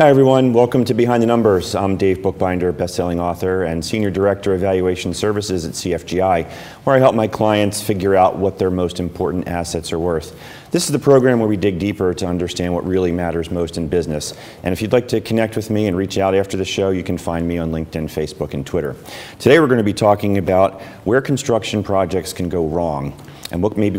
Hi, everyone. Welcome to Behind the Numbers. I'm Dave Bookbinder, best-selling author and Senior Director of Valuation Services at CFGI, where I help my clients figure out what their most important assets are worth. This is the program where we dig deeper to understand what really matters most in business. And if you'd like to connect with me and reach out after the show, you can find me on LinkedIn, Facebook, and Twitter. Today, we're going to be talking about where construction projects can go wrong and what maybe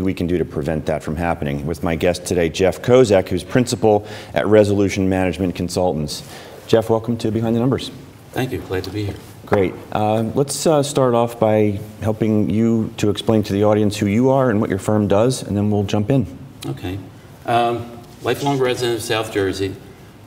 we can do to prevent that from happening with my guest today, Jeff Kozek, who's principal at Resolution Management Consultants. Jeff, welcome to Behind the Numbers. Thank you. Glad to be here. Great. Uh, let's uh, start off by helping you to explain to the audience who you are and what your firm does, and then we'll jump in. Okay. Um, lifelong resident of South Jersey.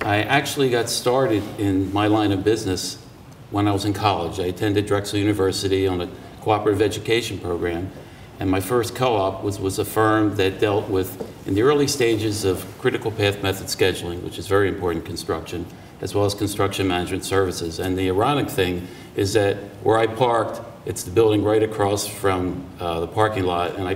I actually got started in my line of business when I was in college. I attended Drexel University on a cooperative education program and my first co-op was, was a firm that dealt with, in the early stages of critical path method scheduling, which is very important in construction, as well as construction management services. And the ironic thing is that where I parked, it's the building right across from uh, the parking lot, and I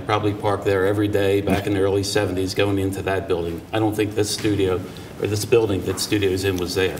probably parked there every day back in the early 70s going into that building. I don't think this studio, or this building that studio is in was there.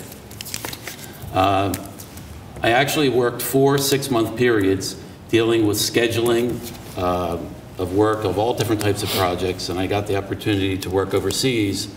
Uh, I actually worked four six-month periods dealing with scheduling uh, of work of all different types of projects, and I got the opportunity to work overseas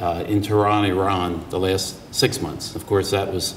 uh, in Tehran, Iran, the last six months. Of course, that was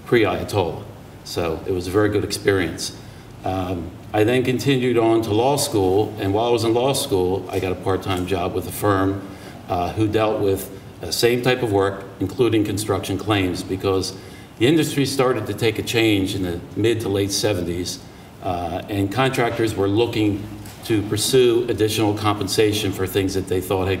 pre-Ayatollah, so it was a very good experience. Um, I then continued on to law school, and while I was in law school, I got a part-time job with a firm uh, who dealt with the same type of work, including construction claims, because the industry started to take a change in the mid to late 70s uh, and contractors were looking to pursue additional compensation for things that they thought had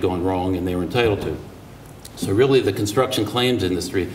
gone wrong and they were entitled to. So really the construction claims industry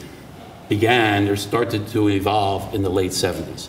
began or started to evolve in the late 70s.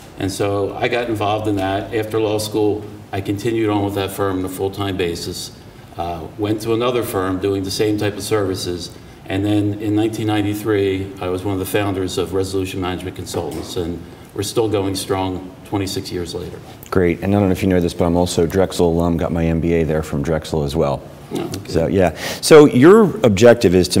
And so I got involved in that. After law school, I continued on with that firm on a full-time basis, uh, went to another firm doing the same type of services, and then in 1993, I was one of the founders of Resolution Management Consultants, and we're still going strong 26 years later. Great. And I don't know if you know this, but I'm also Drexel alum, got my MBA there from Drexel as well. Oh, okay. So, yeah. So, your objective is to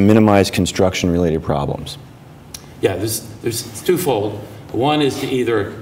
minimize construction related problems. Yeah, there's, there's it's twofold. One is to either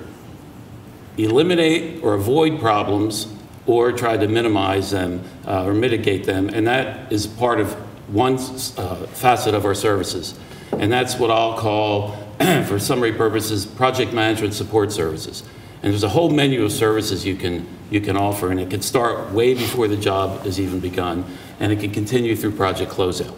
eliminate or avoid problems or try to minimize them uh, or mitigate them, and that is part of one uh, facet of our services. And that's what I'll call, for summary purposes, project management support services. And there's a whole menu of services you can, you can offer, and it can start way before the job is even begun, and it can continue through project closeout.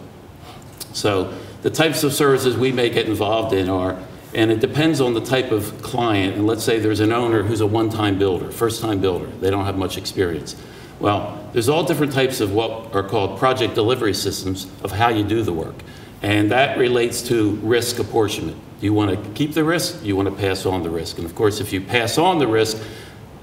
So the types of services we may get involved in are, and it depends on the type of client, and let's say there's an owner who's a one-time builder, first-time builder, they don't have much experience. Well, there's all different types of what are called project delivery systems of how you do the work. And that relates to risk apportionment. You want to keep the risk? You want to pass on the risk? And of course, if you pass on the risk,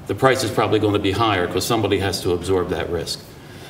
the price is probably going to be higher because somebody has to absorb that risk.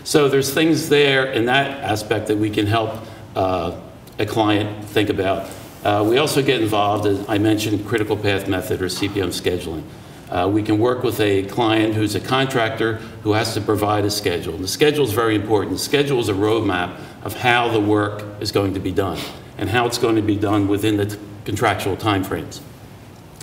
So there's things there in that aspect that we can help uh, a client think about. Uh, we also get involved, as I mentioned, critical path method or CPM scheduling. Uh, we can work with a client who's a contractor who has to provide a schedule. The schedule is very important. The schedule is a roadmap of how the work is going to be done and how it's going to be done within the contractual timeframes.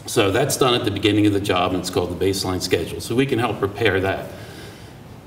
So that's done at the beginning of the job, and it's called the baseline schedule. So we can help prepare that.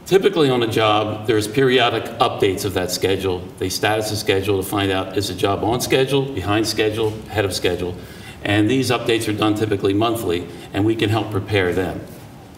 Typically on a job, there's periodic updates of that schedule. They status the schedule to find out is the job on schedule, behind schedule, ahead of schedule. And these updates are done typically monthly, and we can help prepare them.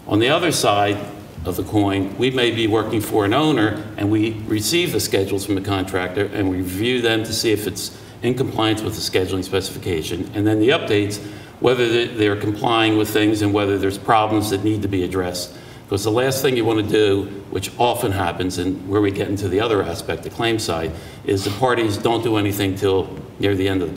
On the other side of the coin, we may be working for an owner, and we receive the schedules from the contractor, and we review them to see if it's in compliance with the scheduling specification, and then the updates, whether they're complying with things and whether there's problems that need to be addressed. Because the last thing you want to do, which often happens, and where we get into the other aspect, the claim side, is the parties don't do anything till near the end of the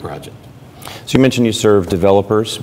project. So, you mentioned you serve developers,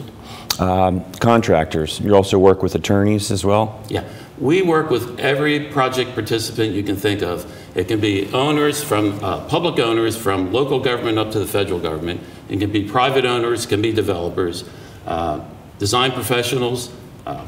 um, contractors. You also work with attorneys as well? Yeah. We work with every project participant you can think of. It can be owners from uh, public owners from local government up to the federal government. It can be private owners, can be developers, uh, design professionals, uh,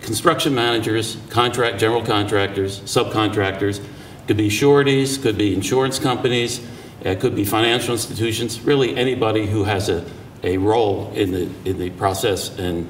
construction managers, contract general contractors, subcontractors. Could be sureties, could be insurance companies, It could be financial institutions, really anybody who has a, a role in the, in the process, and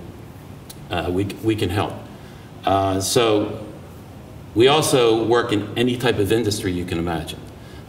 uh, we, we can help. Uh, So we also work in any type of industry you can imagine.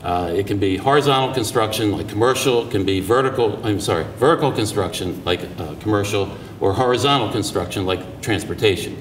Uh, It can be horizontal construction, like commercial, it can be vertical, I'm sorry, vertical construction, like uh, commercial, or horizontal construction, like transportation.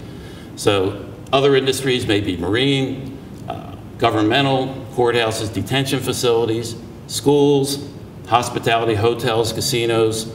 So other industries may be marine, uh, governmental, courthouses, detention facilities, schools, hospitality, hotels, casinos.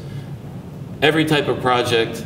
Every type of project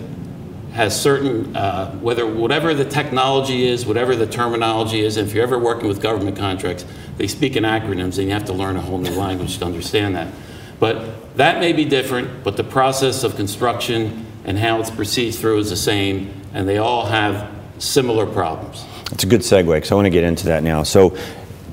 has certain, uh, whether, whatever the technology is, whatever the terminology is, and if you're ever working with government contracts, they speak in acronyms and you have to learn a whole new language to understand that. But that may be different, but the process of construction and how it proceeds through is the same, and they all have similar problems. It's a good segue, because I want to get into that now. So,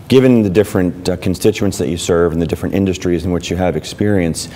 given the different uh, constituents that you serve and the different industries in which you have experience,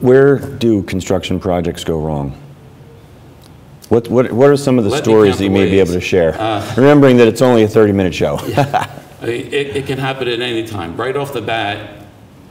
where do construction projects go wrong? What, what, what are some of the Let stories that you may be able to share? Uh, Remembering that it's only a 30-minute show. I mean, It, it can happen at any time. Right off the bat,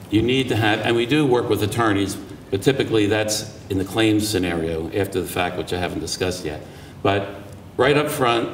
you need to have, and we do work with attorneys, but typically that's in the claims scenario after the fact, which I haven't discussed yet. But right up front,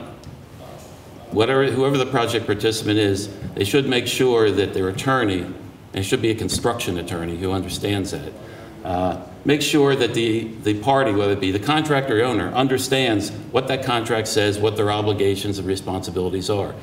whatever, whoever the project participant is, they should make sure that their attorney, and it should be a construction attorney who understands that, uh, make sure that the, the party, whether it be the contractor or owner, understands what that contract says, what their obligations and responsibilities are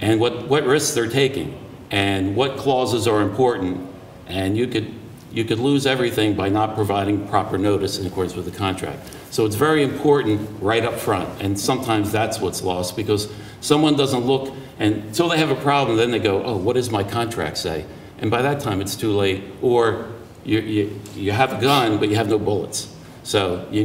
and what, what risks they're taking, and what clauses are important. And you could, you could lose everything by not providing proper notice in accordance with the contract. So it's very important right up front, and sometimes that's what's lost, because someone doesn't look, and until they have a problem, then they go, oh, what does my contract say? And by that time, it's too late, or you, you, you have a gun, but you have no bullets. So you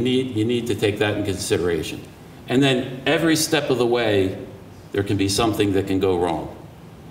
need, you need to take that in consideration. And then every step of the way, there can be something that can go wrong.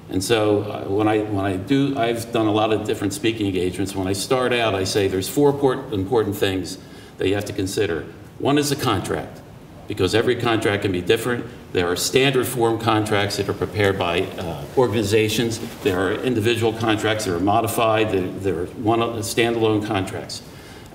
And so uh, when I, when I do, I've done a lot of different speaking engagements. When I start out, I say there's four important, important things that you have to consider. One is the contract, because every contract can be different. There are standard form contracts that are prepared by uh, organizations. There are individual contracts that are modified. There, there are one standalone contracts.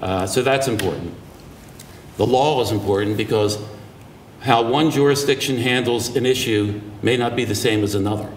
Uh, so that's important. The law is important because how one jurisdiction handles an issue may not be the same as another.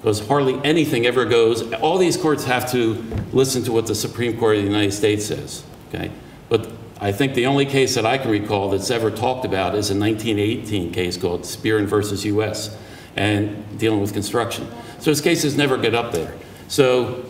Because hardly anything ever goes, all these courts have to listen to what the Supreme Court of the United States says, okay? But I think the only case that I can recall that's ever talked about is a 1918 case called Spearin versus US, and dealing with construction. So those cases never get up there. So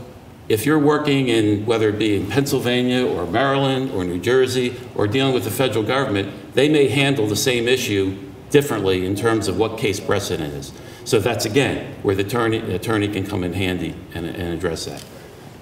if you're working in, whether it be in Pennsylvania or Maryland or New Jersey or dealing with the federal government, they may handle the same issue differently in terms of what case precedent is. So that's again where the attorney, attorney can come in handy and, and address that.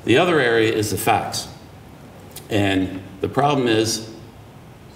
The other area is the facts. And the problem is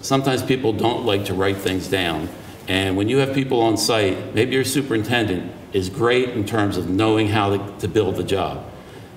sometimes people don't like to write things down. And when you have people on site, maybe your superintendent is great in terms of knowing how to, to build the job.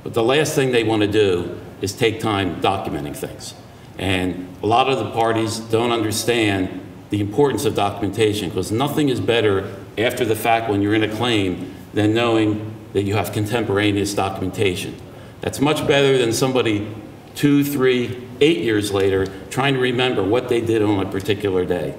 But the last thing they want to do is take time documenting things. And a lot of the parties don't understand the importance of documentation because nothing is better after the fact when you're in a claim than knowing that you have contemporaneous documentation. That's much better than somebody two, three, eight years later trying to remember what they did on a particular day.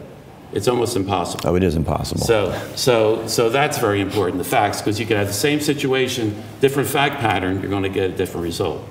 It's almost impossible. Oh, it is impossible. So, so, so that's very important, the facts, because you could have the same situation, different fact pattern, you're going to get a different result.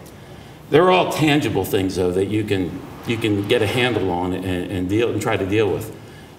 They're all tangible things, though, that you can, you can get a handle on and, and deal, and try to deal with.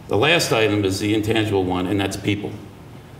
The last item is the intangible one, and that's people.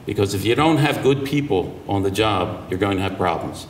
Because if you don't have good people on the job, you're going to have problems.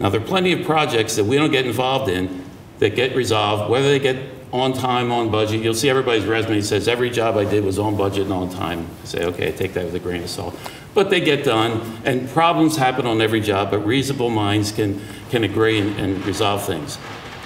Now, there are plenty of projects that we don't get involved in that get resolved, whether they get on time, on budget. You'll see everybody's resume says every job I did was on budget and on time. You say, okay, I take that with a grain of salt. But they get done, and problems happen on every job, but reasonable minds can, can agree and, and resolve things.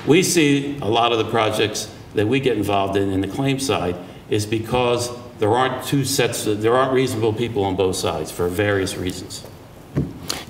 We see a lot of the projects that we get involved in in the claim side is because there aren't two sets, there aren't reasonable people on both sides for various reasons.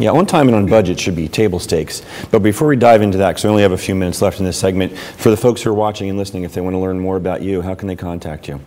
Yeah, on time and on budget should be table stakes. But before we dive into that, because we only have a few minutes left in this segment, for the folks who are watching and listening, if they want to learn more about you, how can they contact you?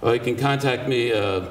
Well, you can contact me uh,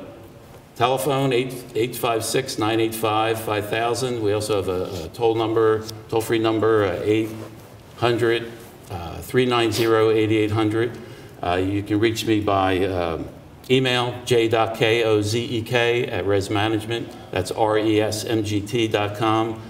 Telephone 856 985 5000. We also have a, a toll number, toll free number uh, 800 uh, 390 8800. Uh, you can reach me by um, email j.kozek at resmanagement. That's resmgt.com.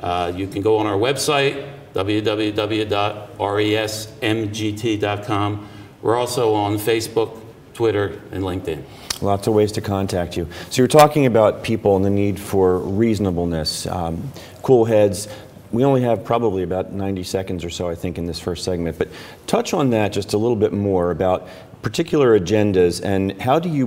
Uh, you can go on our website, www.resmgt.com. We're also on Facebook, Twitter, and LinkedIn. Lots of ways to contact you. So you're talking about people and the need for reasonableness, um, cool heads. We only have probably about 90 seconds or so, I think, in this first segment. But touch on that just a little bit more about particular agendas and how do you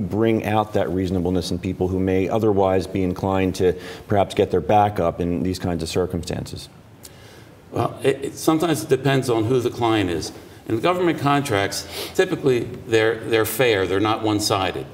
bring out that reasonableness in people who may otherwise be inclined to perhaps get their back up in these kinds of circumstances? Well, it, it sometimes it depends on who the client is. In government contracts, typically they're, they're fair, they're not one sided.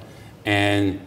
And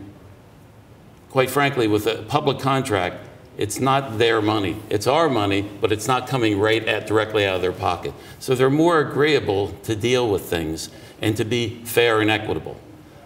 quite frankly, with a public contract, it's not their money. It's our money, but it's not coming right at directly out of their pocket. So they're more agreeable to deal with things and to be fair and equitable.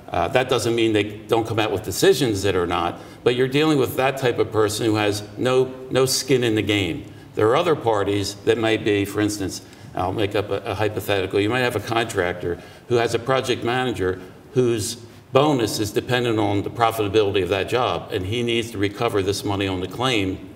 Uh, that doesn't mean they don't come out with decisions that are not, but you're dealing with that type of person who has no, no skin in the game. There are other parties that might be, for instance, I'll make up a, a hypothetical. You might have a contractor who has a project manager whose bonus is dependent on the profitability of that job, and he needs to recover this money on the claim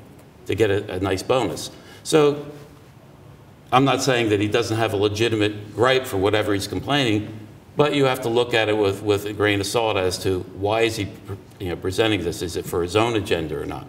to get a, a nice bonus. So I'm not saying that he doesn't have a legitimate gripe for whatever he's complaining, but you have to look at it with, with a grain of salt as to why is he you know, presenting this? Is it for his own agenda or not?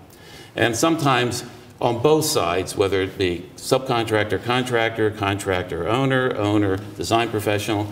And sometimes on both sides, whether it be subcontractor, contractor, contractor, owner, owner, design professional,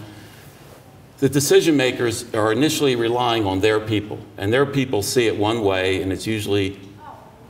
the decision makers are initially relying on their people, and their people see it one way, and it's usually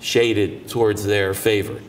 shaded towards their favor.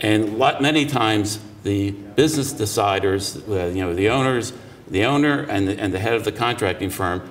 And many times, the business deciders, uh, you know, the owners, the owner and the, and the head of the contracting firm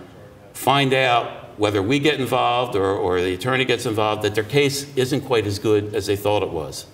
find out whether we get involved or, or the attorney gets involved that their case isn't quite as good as they thought it was.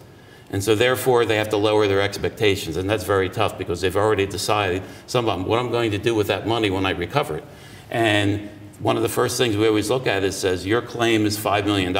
And so therefore they have to lower their expectations. And that's very tough because they've already decided, some of them, what I'm going to do with that money when I recover it. And one of the first things we always look at is says, your claim is $5 million.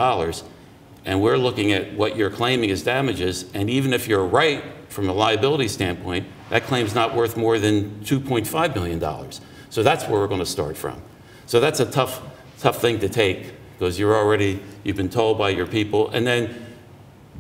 And we're looking at what you're claiming as damages. And even if you're right from a liability standpoint, that claim's not worth more than $2.5 million. So that's where we're going to start from. So that's a tough, tough thing to take because you're already, you've been told by your people. And then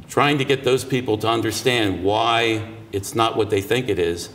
trying to get those people to understand why it's not what they think it is,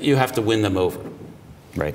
you have to win them over. Right.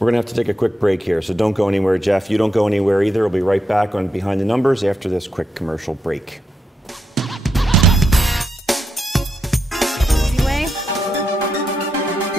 We're going to have to take a quick break here, so don't go anywhere, Jeff. You don't go anywhere either. We'll be right back on Behind the Numbers after this quick commercial break.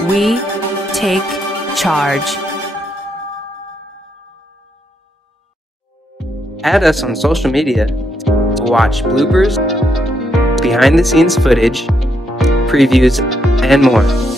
We take charge. Add us on social media to watch bloopers behind the scenes footage, previews, and more.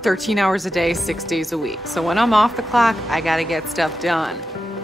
Work 13 hours a day, six days a week. So when I'm off the clock, I gotta get stuff done.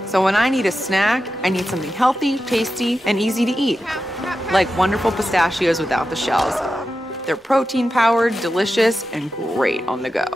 So when I need a snack, I need something healthy, tasty, and easy to eat. Like wonderful pistachios without the shells. They're protein powered, delicious, and great on the go.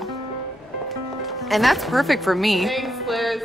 And that's perfect for me. Thanks, Liz.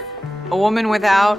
A woman without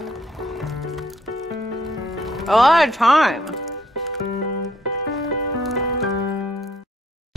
a lot of time.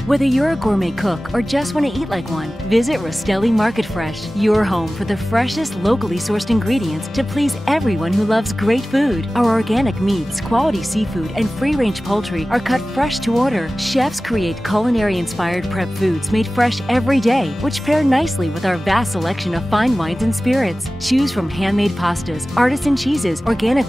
Whether you're a gourmet cook or just want to eat like one, visit Rostelli Market Fresh, your home for the freshest, locally sourced ingredients to please everyone who loves great food. Our organic meats, quality seafood, and free range poultry are cut fresh to order. Chefs create culinary inspired prep foods made fresh every day, which pair nicely with our vast selection of fine wines and spirits. Choose from handmade pastas, artisan cheeses, organic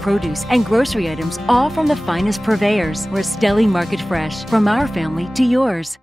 produce, and grocery items, all from the finest purveyors. Rostelli Market Fresh, from our family to yours.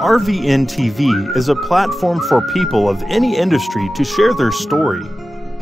RVN TV is a platform for people of any industry to share their story.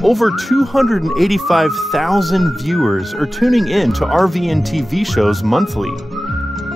Over 285,000 viewers are tuning in to RVN TV shows monthly.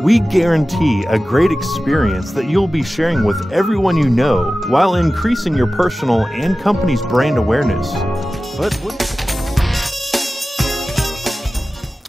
We guarantee a great experience that you'll be sharing with everyone you know while increasing your personal and company's brand awareness. But what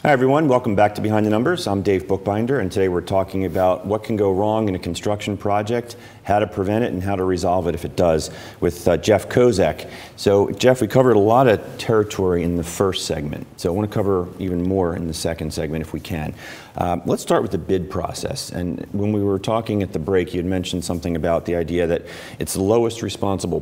Hi, everyone. Welcome back to Behind the Numbers. I'm Dave Bookbinder, and today we're talking about what can go wrong in a construction project, how to prevent it, and how to resolve it if it does, with uh, Jeff Kozek. So, Jeff, we covered a lot of territory in the first segment, so I want to cover even more in the second segment if we can. Um, let's start with the bid process. And when we were talking at the break, you had mentioned something about the idea that it's the lowest responsible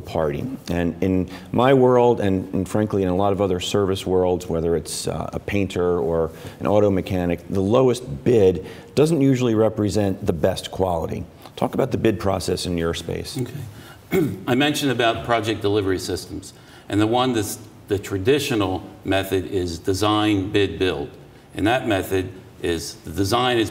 party. And in my world, and, and frankly in a lot of other service worlds, whether it's uh, a painter or an auto mechanic, the lowest bid doesn't usually represent the best quality. Talk about the bid process in your space. Okay. I mentioned about project delivery systems, and the one that's the traditional method is design, bid, build. And that method is the design is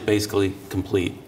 basically complete.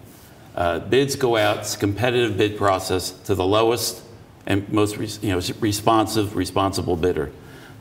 Uh, bids go out, it's a competitive bid process to the lowest and most you know, responsive, responsible bidder.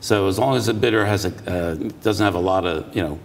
So as long as the bidder has a, uh, doesn't have a lot of, you know,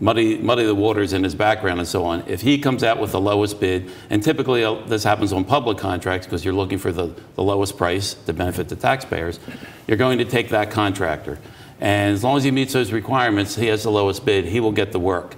muddy, muddy the waters in his background and so on. If he comes out with the lowest bid, and typically uh, this happens on public contracts because you're looking for the, the lowest price to benefit the taxpayers, you're going to take that contractor. And as long as he meets those requirements, he has the lowest bid, he will get the work.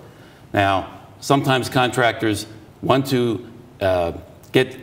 Now, sometimes contractors want to uh, get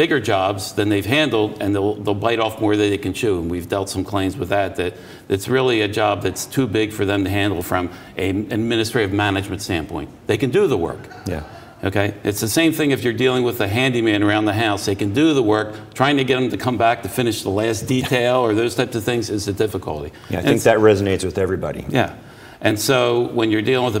bigger jobs than they've handled and they'll, they'll bite off more than they can chew. And we've dealt some claims with that, that it's really a job that's too big for them to handle from an administrative management standpoint. They can do the work. Yeah. Okay? It's the same thing if you're dealing with a handyman around the house. They can do the work. Trying to get them to come back to finish the last detail or those types of things is a difficulty. Yeah, I think that resonates with everybody. Yeah. And so when you're dealing with a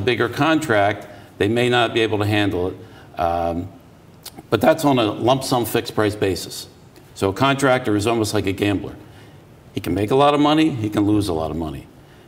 bigger contract, they may not be able to handle it. Um, but that's on a lump sum fixed price basis. So a contractor is almost like a gambler. He can make a lot of money, he can lose a lot of money.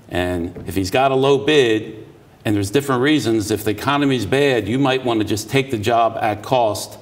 And if he's got a low bid, and there's different reasons. If the economy is bad, you might want to just take the job at cost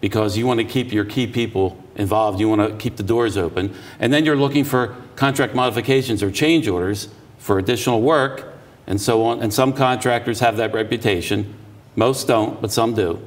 because you want to keep your key people involved. You want to keep the doors open. And then you're looking for contract modifications or change orders for additional work and so on. And some contractors have that reputation. Most don't, but some do.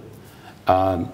Um,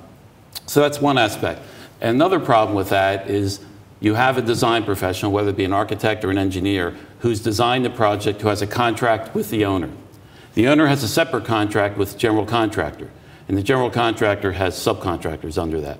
so that's one aspect. Another problem with that is you have a design professional, whether it be an architect or an engineer, who's designed the project, who has a contract with the owner. The owner has a separate contract with general contractor, and the general contractor has subcontractors under that.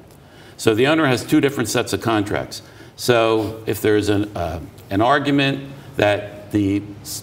So the owner has two different sets of contracts. So if there's an, uh, an argument that the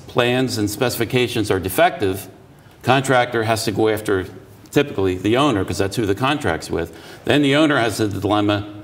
plans and specifications are defective, contractor has to go after typically the owner because that's who the contract's with. Then the owner has the dilemma,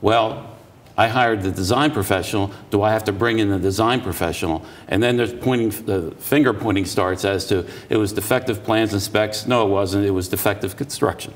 well, I hired the design professional. Do I have to bring in the design professional? And then there's pointing, the finger pointing starts as to it was defective plans and specs. No, it wasn't. It was defective construction.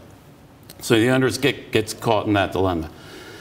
So the owner get, gets caught in that dilemma.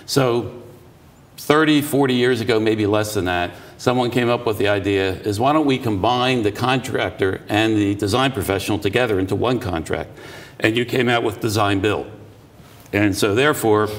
So 30, 40 years ago, maybe less than that, someone came up with the idea is why don't we combine the contractor and the design professional together into one contract? And you came out with design build. And so therefore,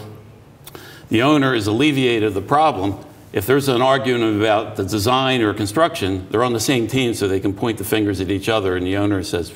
the owner is alleviated of the problem. If there's an argument about the design or construction, they're on the same team so they can point the fingers at each other, and the owner says,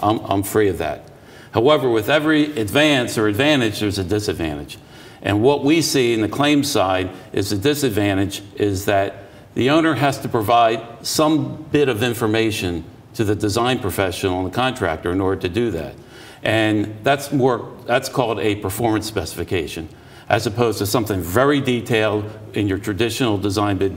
I'm, I'm free of that. However, with every advance or advantage, there's a disadvantage. And what we see in the claim side is the disadvantage is that the owner has to provide some bit of information to the design professional and the contractor in order to do that. And that's more, that's called a performance specification as opposed to something very detailed in your traditional design bid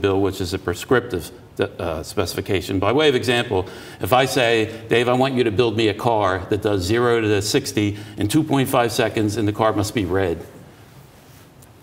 build, which is a prescriptive uh, specification. By way of example, if I say, Dave, I want you to build me a car that does 0 to 60 in 2.5 seconds and the car must be red.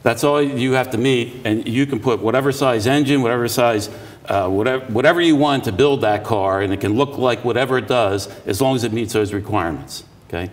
That's all you have to meet, and you can put whatever size engine, whatever size, uh, whatever, whatever you want to build that car, and it can look like whatever it does as long as it meets those requirements. Okay?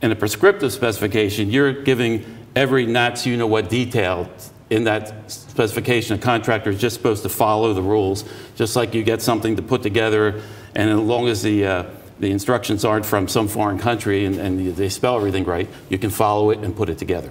In a prescriptive specification, you're giving every not you know what detail in that specification. A contractor is just supposed to follow the rules, just like you get something to put together, and as long as the uh, the instructions aren't from some foreign country and, and they spell everything right, you can follow it and put it together.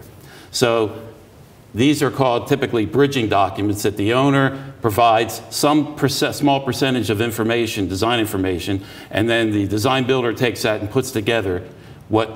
So these are called typically bridging documents that the owner provides some small percentage of information, design information, and then the design builder takes that and puts together what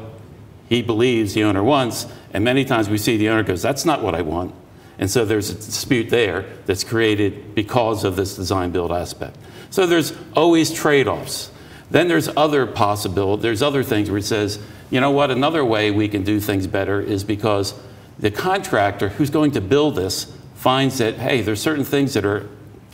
he believes the owner wants, and many times we see the owner goes, That's not what I want. And so there's a dispute there that's created because of this design build aspect. So there's always trade offs. Then there's other possibility, there's other things where it says, you know what, another way we can do things better is because the contractor who's going to build this finds that, hey, there's certain things that are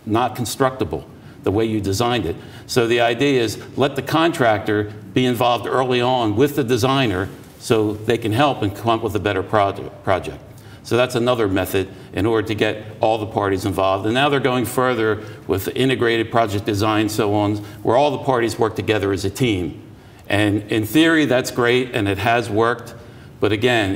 not constructible the way you designed it. So the idea is let the contractor be involved early on with the designer so they can help and come up with a better project. So that's another method in order to get all the parties involved. And now they're going further with integrated project design, so on, where all the parties work together as a team. And in theory, that's great, and it has worked. But again,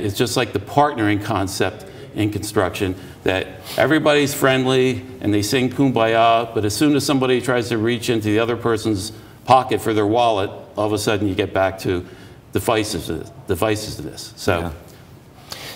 it's just like the partnering concept in construction that everybody's friendly and they sing kumbaya, but as soon as somebody tries to reach into the other person's pocket for their wallet, all of a sudden you get back to divisiveness. divisiveness. So, yeah.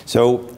so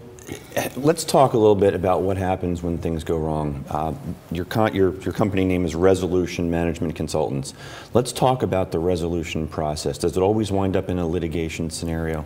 let's talk a little bit about what happens when things go wrong. Uh, your, your, your company name is Resolution Management Consultants. Let's talk about the resolution process. Does it always wind up in a litigation scenario?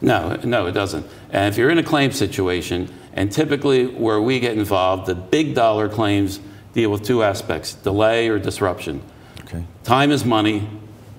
No, no, it doesn't. And if you're in a claim situation, and typically where we get involved, the big dollar claims deal with two aspects delay or disruption. Okay. Time is money,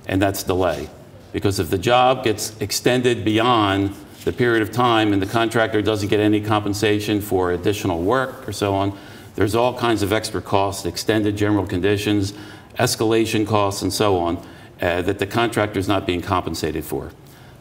and that's delay. Because if the job gets extended beyond the period of time and the contractor doesn't get any compensation for additional work or so on, there's all kinds of extra costs, extended general conditions, escalation costs, and so on, uh, that the contractor is not being compensated for.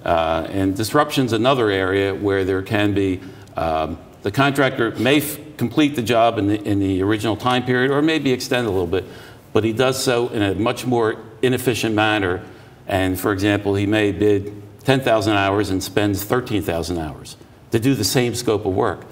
Uh, and disruption's another area where there can be um, the contractor may f- complete the job in the, in the original time period or maybe extend a little bit, but he does so in a much more inefficient manner. And for example, he may bid 10,000 hours and spends 13,000 hours to do the same scope of work.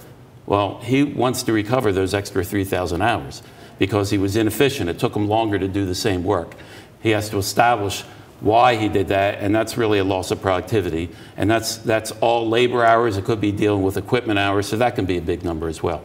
Well, he wants to recover those extra 3,000 hours because he was inefficient. It took him longer to do the same work. He has to establish why he did that, and that's really a loss of productivity. And that's, that's all labor hours. It could be dealing with equipment hours, so that can be a big number as well.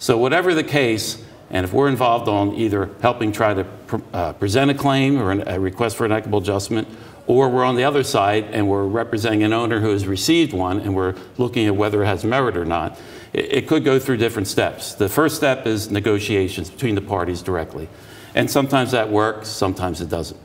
So, whatever the case, and if we're involved on either helping try to uh, present a claim or an, a request for an equitable adjustment, or we're on the other side and we're representing an owner who has received one and we're looking at whether it has merit or not. It, it could go through different steps. The first step is negotiations between the parties directly. And sometimes that works, sometimes it doesn't.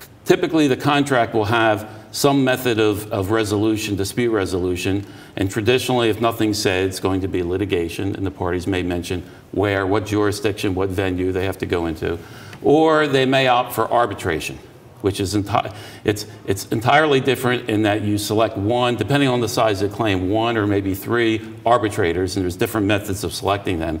Typically, the contract will have some method of, of resolution, dispute resolution, and traditionally, if nothing's said, it's going to be litigation, and the parties may mention where, what jurisdiction, what venue they have to go into or they may opt for arbitration, which is enti- it's, it's entirely different in that you select one, depending on the size of the claim, one or maybe three arbitrators, and there's different methods of selecting them,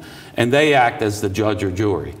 and they act as the judge or jury.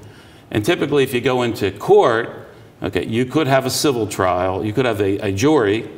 And typically, if you go into court, okay, you could have a civil trial, you could have a, a jury,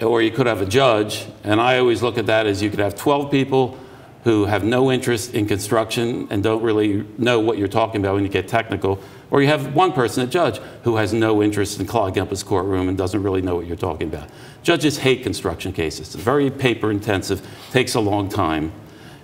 or you could have a judge, and I always look at that as you could have 12 people who have no interest in construction and don't really know what you're talking about when you get technical, or you have one person, a judge, who has no interest in clogging up courtroom and doesn't really know what you're talking about. Judges hate construction cases. It's very paper intensive, takes a long time.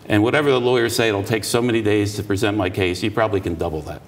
And whatever the lawyers say, it'll take so many days to present my case, you probably can double that.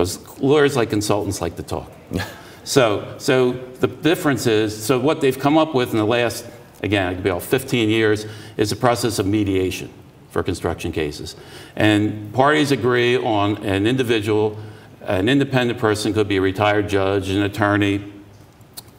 Because lawyers, like consultants, like to talk. so, so the difference is so what they've come up with in the last, again, it could be all 15 years, is a process of mediation for construction cases. And parties agree on an individual an independent person could be a retired judge, an attorney,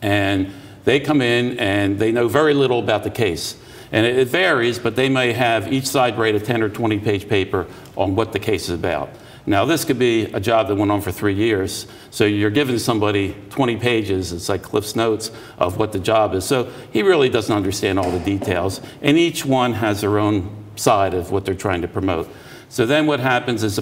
and they come in and they know very little about the case. And it, varies, but they may have each side write a 10 or 20 page paper on what the case is about. Now, this could be a job that went on for three years. So you're giving somebody 20 pages, it's like Cliff's Notes of what the job is. So he really doesn't understand all the details. And each one has their own side of what they're trying to promote. So then what happens is the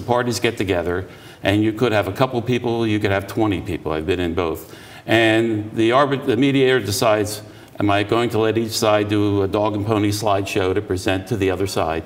parties get together and you could have a couple people, you could have 20 people. I've been in both. And the, arbit- the mediator decides, am I going to let each side do a dog and pony slideshow to present to the other side?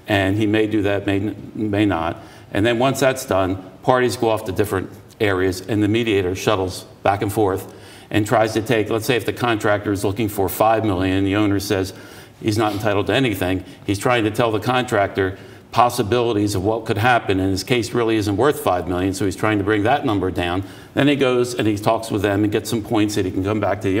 And he may do that, may, may not. And then once that's done, parties go off to different areas, and the mediator shuttles back and forth and tries to take, let's say if the contractor is looking for 5 million, the owner says he's not entitled to anything, he's trying to tell the contractor, possibilities of what could happen and his case really isn't worth 5 million so he's trying to bring that number down then he goes and he talks with them and gets some points that he can come back to the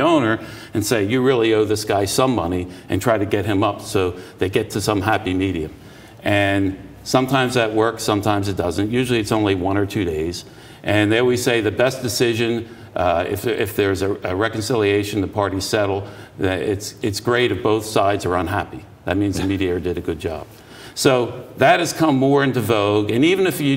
owner and say you really owe this guy some money and try to get him up so they get to some happy medium and Sometimes that works, sometimes it doesn't. Usually it's only one or two days. And they always say the best decision, uh, if, if there's a, a reconciliation, the parties settle, it's, it's great if both sides are unhappy. That means the mediator did a good job. So that has come more into vogue. And even if you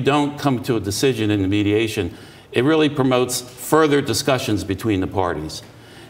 don't come to a decision in the mediation, it really promotes further discussions between the parties.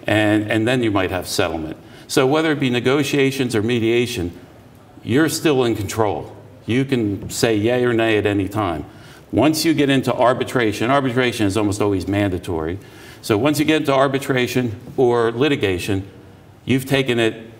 And, and then you might have settlement. So whether it be negotiations or mediation, you're still in control. You can say yay or nay at any time. Once you get into arbitration, arbitration is almost always mandatory. So once you get into arbitration or litigation, you've taken it,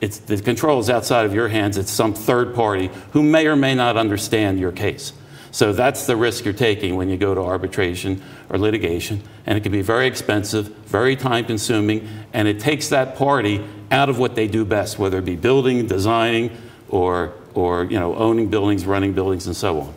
it's, the control is outside of your hands. It's some third party who may or may not understand your case. So that's the risk you're taking when you go to arbitration or litigation. And it can be very expensive, very time consuming, and it takes that party out of what they do best, whether it be building, designing, or, or you know, owning buildings, running buildings, and so on.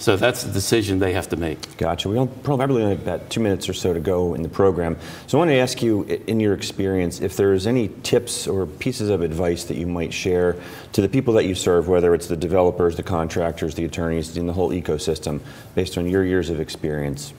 So that's the decision they have to make. Gotcha. We don't, probably only about two minutes or so to go in the program. So I want to ask you, in your experience, if there's any tips or pieces of advice that you might share to the people that you serve, whether it's the developers, the contractors, the attorneys, in the whole ecosystem, based on your years of experience.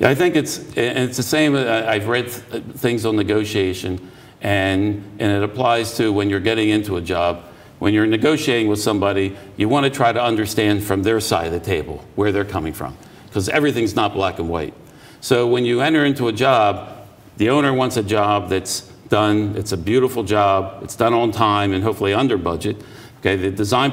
Yeah, I think it's it's the same. Uh, I've read things on negotiation, and and it applies to when you're getting into a job when you're negotiating with somebody, you want to try to understand from their side of the table where they're coming from, because everything's not black and white. So when you enter into a job, the owner wants a job that's done, it's a beautiful job, it's done on time and hopefully under budget. Okay, the design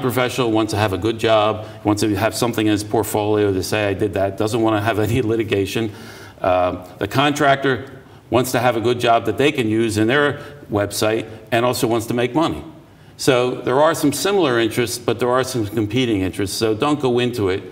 professional wants to have a good job, wants to have something in his portfolio to say, I did that, doesn't want to have any litigation. Uh, the contractor wants to have a good job that they can use in their website and also wants to make money. So there are some similar interests, but there are some competing interests. So don't go into it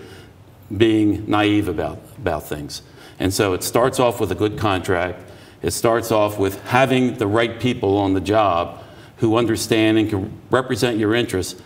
being naive about, about things. And so it starts off with a good contract. It starts off with having the right people on the job who understand and can represent your interests,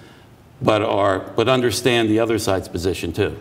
but, are, but understand the other side's position too.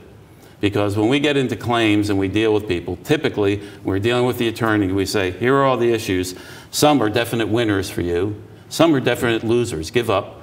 Because when we get into claims and we deal with people, typically we're dealing with the attorney, we say, here are all the issues. Some are definite winners for you, some are definite losers. Give up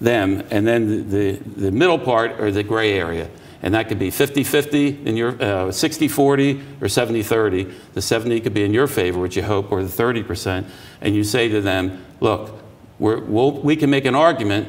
them. And then the, the, the middle part are the gray area. And that could be 50 50 in your uh, 60 40 or 70 30. The 70 could be in your favor, which you hope, or the 30%. And you say to them, look, we'll, we can make an argument,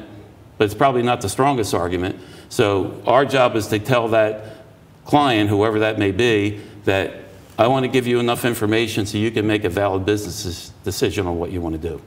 but it's probably not the strongest argument. So our job is to tell that client, whoever that may be, that I want to give you enough information so you can make a valid business decision on what you want to do.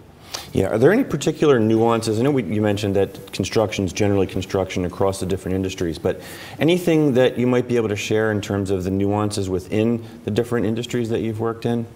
Yeah, are there any particular nuances? I know we, you mentioned that construction is generally construction across the different industries, but anything that you might be able to share in terms of the nuances within the different industries that you've worked in?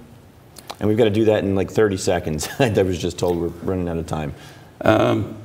And we've got to do that in like 30 seconds. I was just told we're running out of time. Um,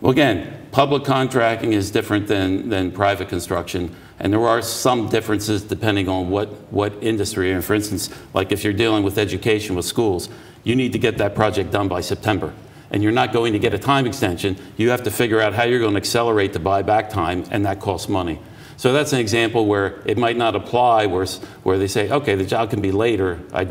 well, again, public contracting is different than, than private construction. And there are some differences depending on what, what industry. And for instance, like if you're dealing with education with schools, you need to get that project done by September. And you're not going to get a time extension. You have to figure out how you're going to accelerate the buyback time, and that costs money. So that's an example where it might not apply, where, where they say, okay, the job can be later. I'd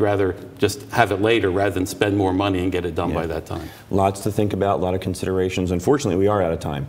rather just have it later rather than spend more money and get it done yeah. by that time. Lots to think about, a lot of considerations. Unfortunately, we are out of time.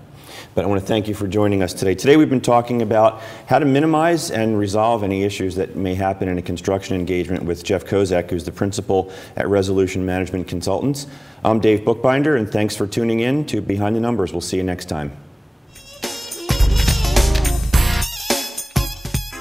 But I want to thank you for joining us today. Today we've been talking about how to minimize and resolve any issues that may happen in a construction engagement with Jeff Kozek, who's the principal at Resolution Management Consultants. I'm Dave Bookbinder, and thanks for tuning in to Behind the Numbers. We'll see you next time.